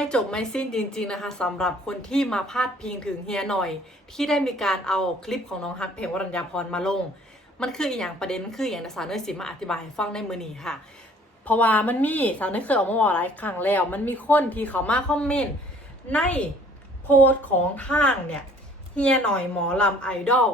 ไม่จบไม่สิ้นจริง ๆ นะคะสำหรับคนที่มาพาดพิงถึงเฮียหน่อย ที่ได้มีการเอาคลิปของน้องฮักเพลงวรัญญาพรมาลง มันคืออีกอย่างประเด็นมันคืออย่างนสาวเนยสิมาอธิบายให้ฟังในมือนีค่ะ เพราะว่ามันมีสาวเนยเคยออกมาบอกหลายครั้งแล้ว มันมีคนที่เขามาคอมเมนต์ในโพสต์ของทางเนี่ยเฮียหน่อยหมอลำไอดอล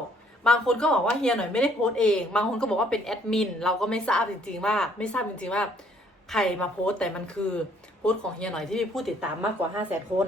บางคนก็บอกว่าเฮียหน่อยไม่ได้โพสต์เอง บางคนก็บอกว่าเป็นแอดมินเราก็ไม่ทราบจริงๆว่าไม่ทราบจริงๆว่าใครมาโพสต์แต่มันคือ โพสต์ของเฮียหน่อยที่มีผู้ติดตามมากกว่า 5 0 0 0 0 0 คน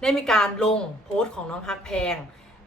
ได้มีการลงโพสต์ของน้องฮักแพง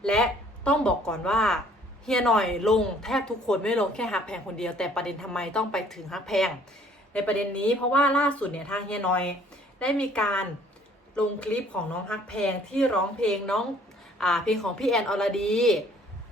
และต้องบอกก่อนว่าเฮียหน่อยลงแทบทุกคนไม่ลงแค่ฮักแพงคนเดียว แต่ประเด็นทำไมต้องไปถึงฮักแพง ในประเด็นนี้เพราะว่าล่าสุดเนี่ยทางเฮียหน่อยได้มีการลงคลิปของน้องฮักแพงที่ร้องเพลงน้องอ่าเพลงของพี่แอนอรดี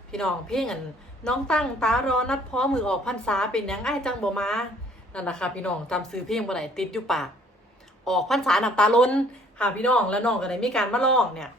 พี่น้องเพลงอันน้องตั้งตารอนัดพร้อมมือออกพันษาเป็นยังไอ้จังบ่มานั่นแหละค่ะพี่น้องจำซื้อเพลงบ่ได้ติดอยู่ปาก ออกพันษาน้ำตาล้นค่ะพี่น้องแล้วน้องก็ได้มีการมาร้องเนี่ย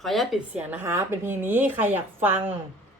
ขออนุญาตปิดเสียงนะคะ เป็นเพลงนี้ใครอยากฟัง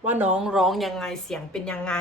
ว่าน้องร้องยังไงเสียงเป็นยังไง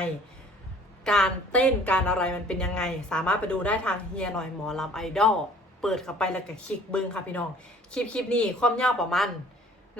การเต้นการอะไรมันเป็นยังไง สามารถไปดูได้ทางเฮียหน่อยหมอลำไอดอลเปิดเข้าไปแล้วก็คลิกเบิ้งค่ะพี่น้องคลิปคลิปนี้ความยาวประมาณ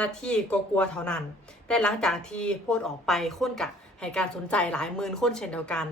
นาทีกกลัวๆเท่านั้น แต่หลังจากที่โพสออกไปคนกะให้การสนใจหลายหมื่นคนเช่นเดียวกัน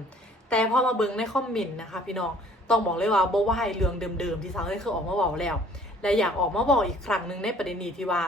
แต่พอมาเบิ้งในคอมเมนต์นะคะ พี่น้อง ต้องบอกเลยว่าบ่ว่าให้เรื่องเดิมๆที่สาวได้เคยออกมาบอกแล้ว และอยากออกมาบอกอีกครั้งหนึ่งในประเด็นนี้ที่ว่า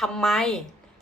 ทำไม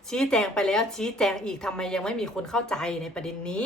ชี้แจงไปแล้วชี้แจงอีกทำไมยังไม่มีคนเข้าใจในประเด็นนี้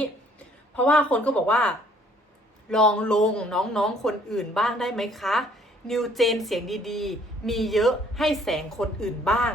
เพราะว่าคนก็บอกว่า ลองลงน้องๆคนอื่นบ้างได้ไหมคะนิวเจนเสียงดีๆ มีเยอะให้แสงคนอื่นบ้าง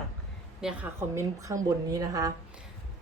เนี่ยค่ะคอมเมนต์ข้างบนนี้นะคะ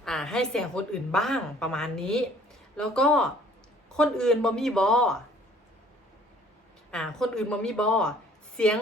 อ่าให้แสงคนอื่นบ้างประมาณนี้ แล้วก็คนอื่นบ่มีบอ อ่าคนอื่นบ่มีบอเสียง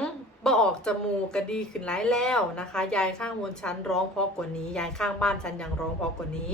บ่ออกจมูกก็ดีขึ้นหลายแล้วนะคะ ยายข้างบนชั้นร้องเพราะกว่านี้ ยายข้างบ้านฉันยังร้องเพราะกว่านี้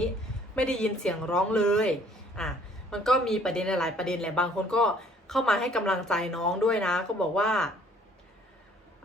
ไม่ได้ยินเสียงร้องเลยอะมันก็มีประเด็นหลาย ๆ ประเด็นแหละบางคนก็เข้ามาให้กำลังใจน้องด้วยนะ ก็บอกว่า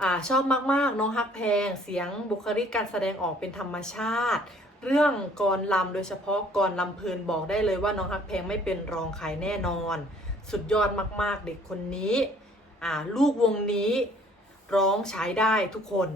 อ่าชอบมาก ๆ น้องฮักแพง เสียงบุคลิกการแสดงออกเป็นธรรมชาติ เรื่องกรลำโดยเฉพาะกรลำเพลินบอกได้เลยว่าน้องฮักแพงไม่เป็นรองใครแน่นอน สุดยอดมากๆ เด็กคนนี้อ่าลูกวงนี้ร้องใช้ได้ทุกคน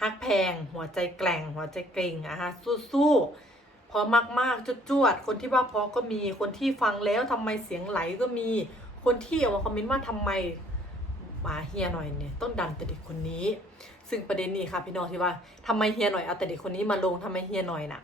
ฮักแพง หัวใจแกร่ง หัวใจเกร็งนะคะสู้ๆพอมากๆจุดจวดๆคนที่ว่าพอก็มีคนที่ฟังแล้วทำไมเสียงไหลก็มี คนที่ออกมาคอมเมนต์ว่าทำไมมาเฮียหน่อยเนี่ยต้องดันแต่เด็กคนนี้ ซึ่งประเด็นนี้ค่ะพี่น้องที่ว่าทำไมเฮียหน่อยเอาแต่เด็กคนนี้มาลงทำไมเฮียหน่อยน่ะ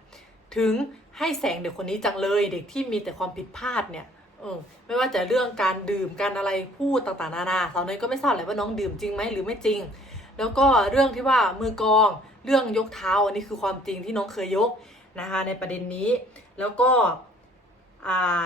ถึงให้แสงเด็กคนนี้จังเลยเด็กที่มีแต่ความผิดพลาดเนี่ย เออไม่ว่าจะเรื่องการดื่มการอะไรพูดต่างๆนานาสาวเนยก็ไม่ทราบเลยว่าน้องดื่มจริงไหมหรือไม่จริง แล้วก็เรื่องที่ว่ามือกองเรื่องยกเท้าอันนี้คือความจริงที่น้องเคยยกนะคะในประเด็นนี้แล้วก็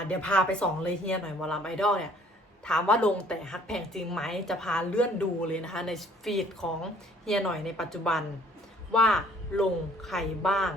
เดี๋ยวพาไปส่องเลยเฮียหน่อยมอลำไอดอลเนี่ยถามว่าลงแต่ฮักแพงจริงไหมจะพาเลื่อนดูเลยนะคะในฟีดของเฮียหน่อยในปัจจุบันว่าลงใครบ้าง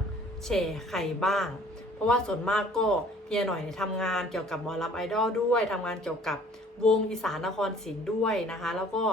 แชร์ใครบ้าง เพราะว่าส่วนมากก็ เฮียหน่อยเนี่ยทำงานเกี่ยวกับหมอลำไอดอลด้วยทำงานเกี่ยวกับวงอีสานนครศรีด้วยนะคะ แล้วก็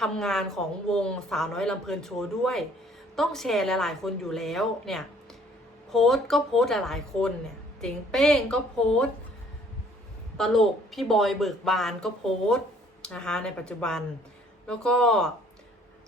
ทำงานของวงสาวน้อยลำเพลินโชว์ด้วย ต้องแชร์หลายๆ คนอยู่แล้วเนี่ยโพสต์ก็โพสต์หลายๆคนเนี่ยเจ๋งเป้งก็โพสต์ตลกพี่บอยเบิกบานก็โพสต์นะคะในปัจจุบัน แล้วก็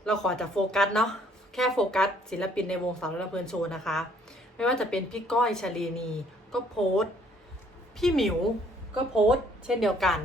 เราขอจะโฟกัสเนาะแค่โฟกัสศิลปินในวงสาวน้อยลำเพลินโชว์นะคะ ไม่ว่าจะเป็นพี่ก้อยชลีนีก็โพสต์ พี่หมิวก็โพสต์เช่นเดียวกัน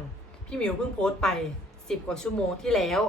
พี่หมิวเพิ่งโพสต์ไป 10 กว่าชั่วโมงที่แล้ว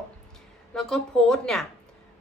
แล้วก็โพสต์เนี่ย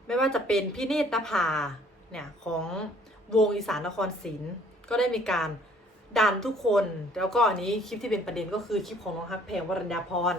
ไม่ว่าจะเป็นพี่เนตรนภาเนี่ยของวงอีสานนครศรีก็ได้มีการดันทุกคน แล้วก็อันนี้คลิปที่เป็นประเด็นก็คือคลิปของน้องฮักแพงวรัญญาพร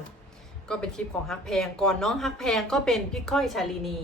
ก็เป็นคลิปของฮักแพงก่อนน้องฮักแพงก็เป็นพี่ก้อยชาลีนี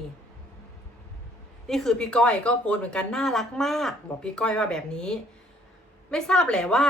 นี่คือพี่ก้อยก็โพสต์เหมือนกันน่ารักมาก บอกพี่ก้อยว่าแบบนี้ ไม่ทราบแหละว่า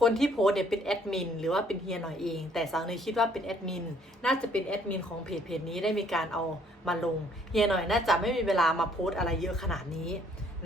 คนที่โพสเนี่ยเป็นแอดมินหรือว่าเป็นเฮียหน่อยเอง แต่สาวเนยคิดว่าเป็นแอดมินน่าจะเป็นแอดมินของเพจเพจนี้ได้มีการเอามาลงเฮียหน่อยน่าจะไม่มีเวลามาโพสอะไรเยอะขนาดนี้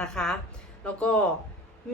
นะคะ แล้วก็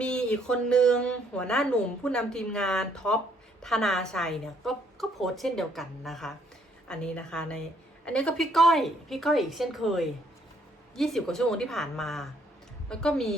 มีอีกคนนึงหัวหน้าหนุ่มผู้นำทีมงานท็อปธนาชัยเนี่ยก็ก็โพสเช่นเดียวกันนะคะ อันนี้นะคะในอันนี้ก็พี่ก้อยพี่ก้อยอีกเช่นเคย 20 กว่าชั่วโมงที่ผ่านมา แล้วก็มี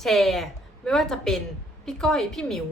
แชร์ ไม่ว่าจะเป็นพี่ก้อยพี่หมิว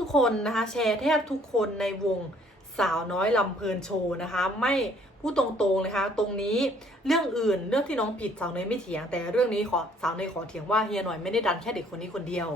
ทุกๆคนนะคะ แชร์แทบทุกคนในวงสาวน้อยลำเพลินโชว์นะคะ ไม่พูดตรงๆเลยค่ะตรงนี้เรื่องอื่นเรื่องที่น้องผิดสาวเนยไม่เถียง แต่เรื่องนี้ขอสาวเนยขอเถียงว่าเฮียหน่อยไม่ได้ดันแค่เด็กคนนี้คนเดียว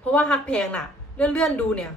เพราะว่าฮักแพงน่ะเลื่อนๆดูเนี่ย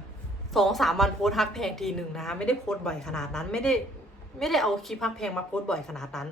สองสามวันโพสฮักแพงทีหนึ่งนะคะไม่ได้โพสบ่อยขนาดนั้นไม่ได้ไม่ได้เอาคลิปฮักแพงมาโพสบ่อยขนาดนั้น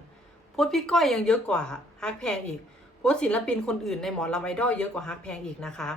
โพสพี่ก้อยยังเยอะกว่าฮักแพงอีกโพสศิลปินคนอื่นในหมอลำไอดอลเยอะกว่าฮักแพงอีกนะคะ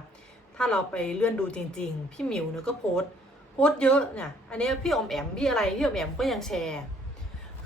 ถ้าเราไปเลื่อนดูจริง ๆ พี่หมิวเนี่ยก็โพส์โพส์เยอะเนี่ย อันนี้พี่อมแอมพี่อะไรพี่อมแอมก็ยังแชร์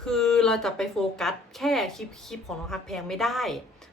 คือเราจะไปโฟกัสแค่คลิปคลิปของน้องฮักแพงไม่ได้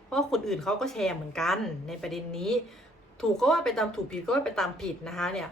เพราะคนอื่นเขาก็แชร์เหมือนกันในประเด็นนี้ ถูกก็ว่าไปตามถูกผิดก็ว่าไปตามผิดนะคะเนี่ย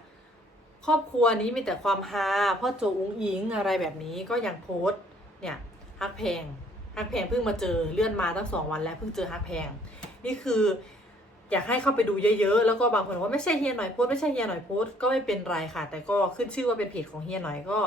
ครอบครัวนี้มีแต่ความฮาพ่อโจอุ้งอิงอะไรแบบนี้ก็ยังโพส์เนี่ยฮักแพงฮักแพงเพิ่งมาเจอเลื่อนมาตั้งสองวันแล้วเพิ่งเจอฮักแพงนี่คือ อยากให้เข้าไปดูเยอะๆ แล้วก็บางคนบอกว่าไม่ใช่เฮียหน่อยโพสไม่ใช่เฮียหน่อยโพสก็ไม่เป็นไรค่ะ แต่ก็ขึ้นชื่อว่าเป็นเพจของเฮียหน่อยก็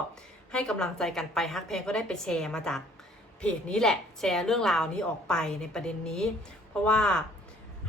ให้กำลังใจกันไปฮักแพงก็ได้ไปแชร์มาจากเพจนี้แหละ แชร์เรื่องราวนี้ออกไปในประเด็นนี้ เพราะว่า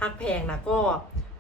ฮักแพงนะก็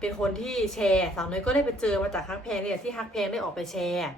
เป็นคนที่แชร์สาวน้อยก็ได้ไปเจอมาจากฮักแพงเนี่ยที่ฮักแพงได้ออกไปแชร์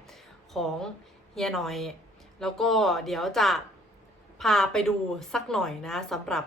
ของเฮียหน่อย แล้วก็เดี๋ยวจะพาไปดูสักหน่อยนะสำหรับ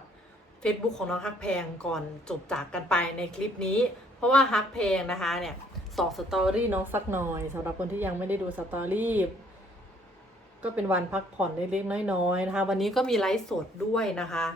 Facebook ของน้องฮักแพงก่อนจบจากกันไปในคลิปนี้ เพราะว่าฮักแพงนะคะเนี่ยสองสตอรี่น้องสักหน่อยสำหรับคนที่ยังไม่ได้ดูสตอรี่ก็เป็นวันพักผ่อนเล็กๆน้อยๆนะคะ วันนี้ก็มีไลฟ์สดด้วยนะคะ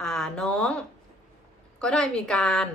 อ่าน้องก็ได้มีการ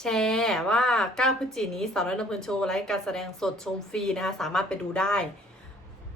แชร์ว่า 9พฤศจิกายนนี้สาวน้อยลำพลินโชว์ไลฟ์การแสดงสดชมฟรีนะคะ สามารถไปดูได้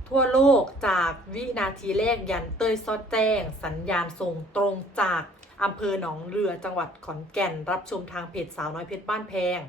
ทั่วโลกจากวินาทีแรกยันเต้ยซอดแจ้ง สัญญาณส่งตรงจาก อำเภอหนองเรือจังหวัดขอนแก่น รับชมทางเพจสาวน้อยเพชรบ้านแพง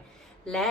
และ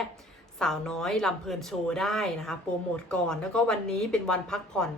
สาวน้อยลำเพลินโชว์ได้นะคะโปรโมทก่อนแล้วก็วันนี้เป็นวันพักผ่อน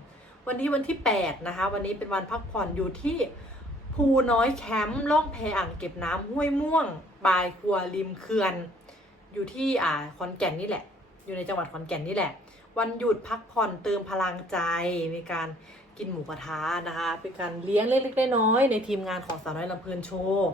วันนี้วันที่ 8 นะคะ วันนี้เป็นวันพักผ่อนอยู่ที่ภูน้อยแคมป์ล่องแพอ่างเก็บน้ำห้วยม่วงบายครัวริมเขื่อน อยู่ที่อ่าขอนแก่นนี่แหละ อยู่ในจังหวัดขอนแก่นนี่แหละ วันหยุดพักผ่อนเติมพลังใจมีการกินหมูกระทะนะคะเป็นการเลี้ยงเล็กๆน้อยๆในทีมงานของสาวน้อยลำเพลินโชว์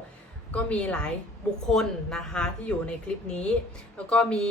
ก็มีหลายบุคคลนะคะที่อยู่ในคลิปนี้ แล้วก็มี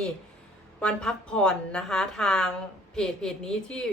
วันพักผ่อนนะคะทางเพจเพจนี้ที่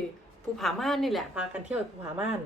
ภูผาม่านนี่แหละพากันเที่ยวภูผาม่าน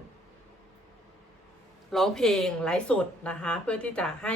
ร้องเพลงไลฟ์สดนะคะ เพื่อที่จะให้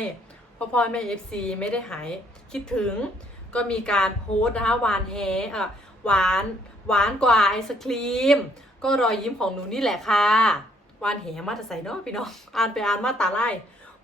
พ่อพ่อแม่เอฟซีไม่ได้หายคิดถึง ก็มีการโพสต์นะคะวานแฮอ่อ หวาน หวานกว่าไอศครีม ก็รอยยิ้มของหนูนี่แหละค่ะหวานแหมาต่ใส่เนาะพี่น้องอ่านไปอ่านมาตาไล่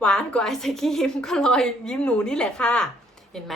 หวานกว่าไอศครีมก็รอยยิ้มหนูนี่แหละค่ะ เห็นไหม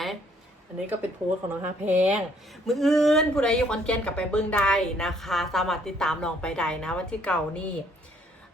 อันนี้ก็เป็นโพสของน้องฮาแพง มืออื่นผู้ใดอยู่ขอนแกนกลับไปเบิ้งได้นะคะ สามารถติดตามน้องไปได้นะวันที่เก่านี่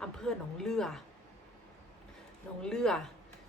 อำเภอหนองเลือหนองเลือ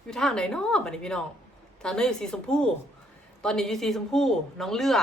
อยู่ทางไหนเนาะบัดนี้พี่น้องทางเนยอยู่สีชมพูตอนนี้อยู่สีชมพูหน้องเลือ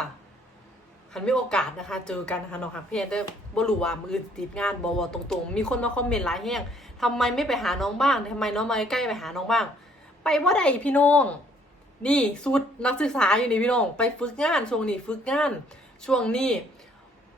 คันมีโอกาสนะคะ เจอกันนะคะน้องฮักเพนได้บ่รู้ว่ามือติดงานบ่บ่ตรงๆ มีคนมาคอมเมนต์หลายแห้งทำไมไม่ไปหาน้องบ้างทำไมน้องมาใกล้ไปหาน้องบ้าง ไปว่าใดพี่น้อง นี่สุดนักศึกษาอยู่นี่พี่น้อง ไปฝึกงานช่วงนี้ฝึกงาน ช่วงนี้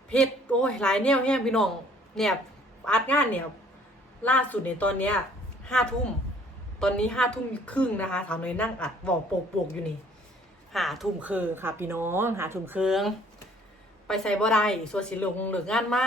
เพชรโอ้ยหลายแนวแห้งพี่น้อง เนี่ยอาร์ตงานเนี่ยล่าสุดเนี่ยตอนเนี้ยห้าทุ่มตอนนี้ห้าทุ่มครึ่งนะคะสาวน้อยนั่งอัดบอกโปกๆอยู่นี่หาทุ่มเคืองค่ะพี่น้องหาทุ่มเคือง ใส่บ่ได้ส่วนสิลงหรืองานมา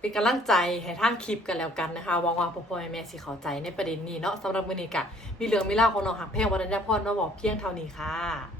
เป็นกำลังใจให้ทางคลิปกันแล้วกันนะคะวังว่าพ่อพ่อแม่สิเข้าใจในประเด็นนี้เนาะสำหรับมื้อนี้กะมีเรื่องมีเล่าของน้องหักเพงวรรณยพรมาบอกเพียงเท่านี้ค่ะ